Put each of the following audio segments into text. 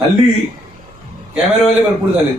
हल्ली कॅमेरावाले भरपूर झाले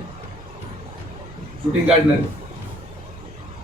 शूटिंग काढणारे.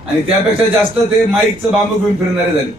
आणि त्यापेक्षा जास्त ते माईकचं बांबू घेऊन फिरणारे झाले.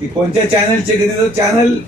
की कोणत्या चॅनलचे कधी तर चॅनल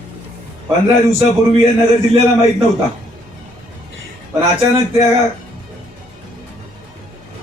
पंधरा दिवसापूर्वी या नगर जिल्ह्याला माहीत नव्हता. पण अचानक त्या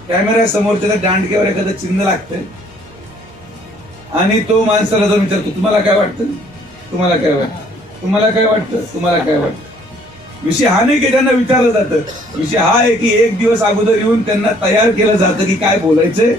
कॅमेऱ्यासमोर समोरच्या दांडक्यावर एखादं चिन्ह लागतंय. आणि तो माणसाला जाऊन विचारतो तुम्हाला काय वाटतं? तुम्हाला काय वाटतं? तुम्हाला काय वाटतं? तुम्हाला काय वाटतं? विषय हा नाही की त्यांना विचारलं जातं. विषय हा आहे की एक दिवस अगोदर येऊन त्यांना तयार केलं जातं की काय बोलायचंय.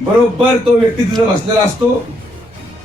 बरोबर तो व्यक्ती तिथं बसलेला असतो.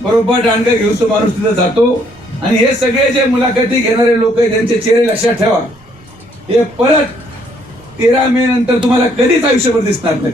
बरोबर दांडका घेऊन तो माणूस तिथं जातो. आणि हे सगळे जे मुलाखती घेणारे लोक आहेत त्यांचे चेहरे लक्षात ठेवा. हे परत तेरा मे नंतर तुम्हाला कधीच आयुष्यभर दिसणार नाही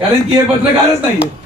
कारण की हे पत्रकारच नाहीये.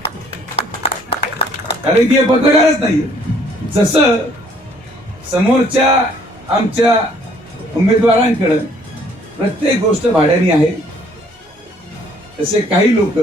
कारण ती पत्रकारच नाहीये. जसं समोरच्या आमच्या उमेदवारांकडं प्रत्येक गोष्ट भाड्याने आहे तसे काही लोक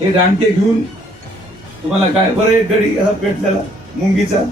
हे दांडके घेऊन तुम्हाला काय बरं एक गडी पेटलेला मुंगीचा